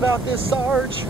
about this, Sarge.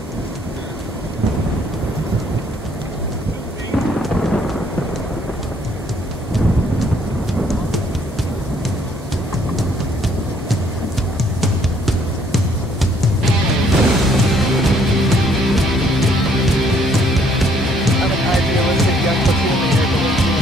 I'm an idealistic young platoon leader believing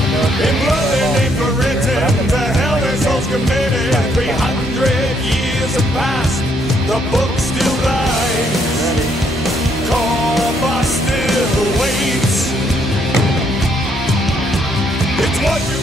in the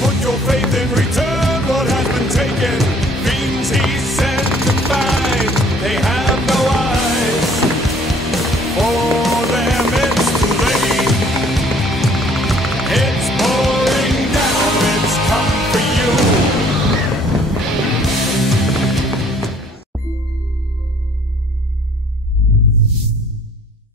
Put your faith in return what has been taken. Fiends he sent to find, they have no eyes. Oh.